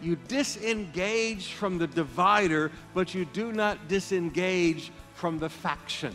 You disengage from the divider, but you do not disengage from the faction.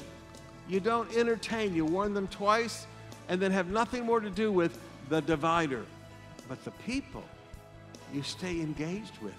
You don't entertain, you warn them twice, and then have nothing more to do with the divider. But the people you stay engaged with.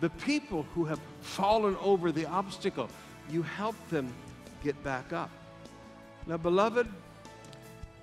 The people who have fallen over the obstacle, you help them get back up. Now, beloved,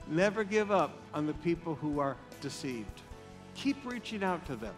never give up on the people who are deceived. Keep reaching out to them.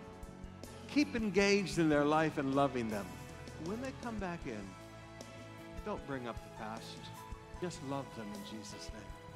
Keep engaged in their life and loving them. When they come back in, don't bring up the past. Just love them in Jesus' name.